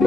Hey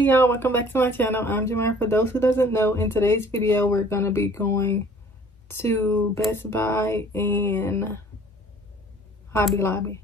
y'all, welcome back to my channel. I'm Jamyra. For those who doesn't know, in today's video, we're to be going to Best Buy and Hobby Lobby.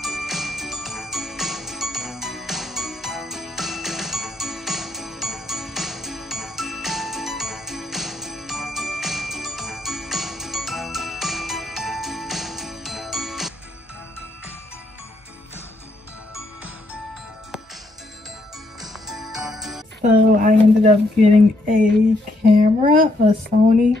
So I ended up getting a camera, a Sony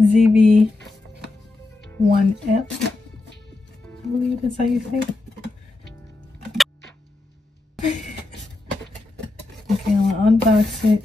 ZV-1F. I believe that's how you say it. okay, I'm gonna unbox it.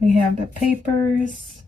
They have the papers.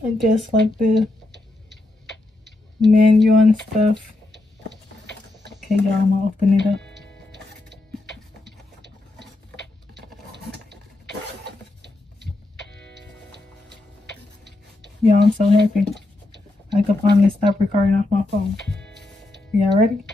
I guess like the manual and stuff. Okay, y'all, I'm gonna open it up. Y'all, I'm so happy. I could finally stop recording off my phone. Y'all ready?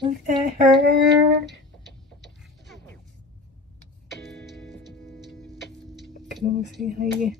Look at her. Let me see how you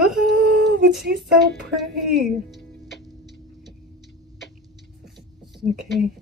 Oh, but she's so pretty. Okay.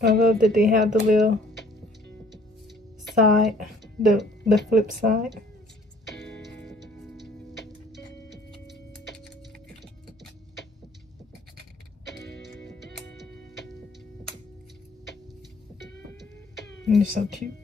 I love that they have the little side, the the flip side. You're so cute.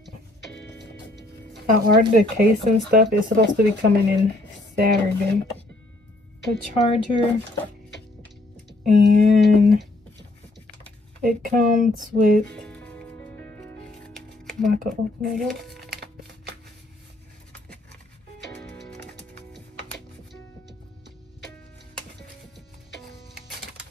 I ordered the case and stuff. It's supposed to be coming in Saturday. The charger. And it comes with I can open it up.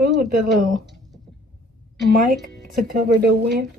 Ooh, the little mic to cover the wind.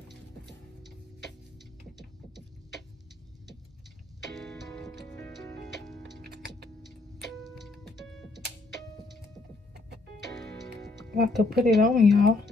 I have to put it on y'all.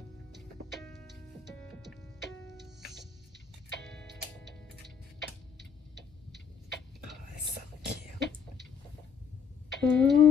Oh, it's so cute. Ooh.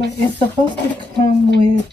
But it's supposed to come with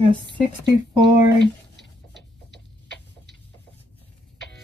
a 64.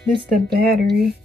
This the battery.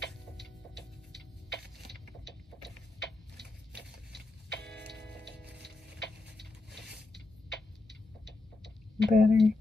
Battery.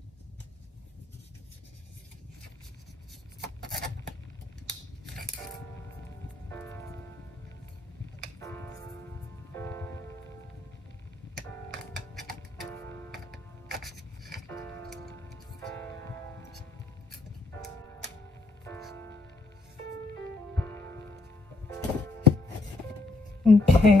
Okay.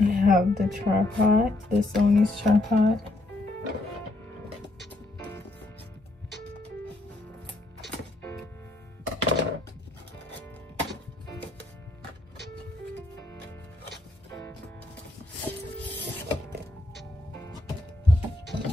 I have the tripod, the Sony's tripod.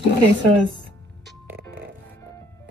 Okay, so it's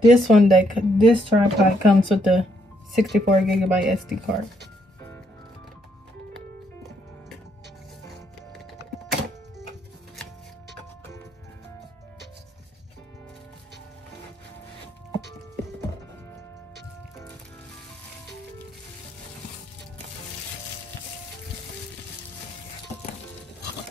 this one that this tripod comes with the 64 gigabyte SD card.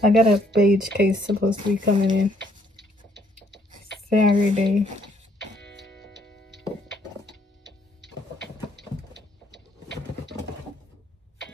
I got a beige case supposed to be coming in Saturday.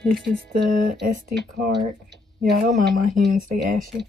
This is the SD card. Y'all don't mind my hands, they ashy.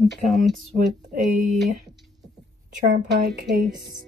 It comes with a tripod case.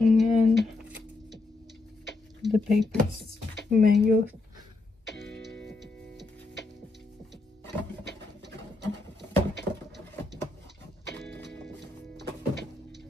And the papers, manual.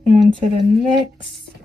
On to the next.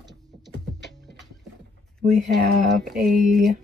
We have a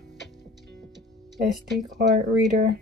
SD card reader.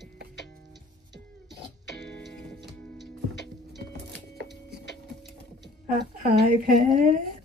IPad.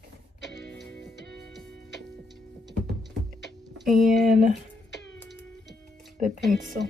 And the pencil.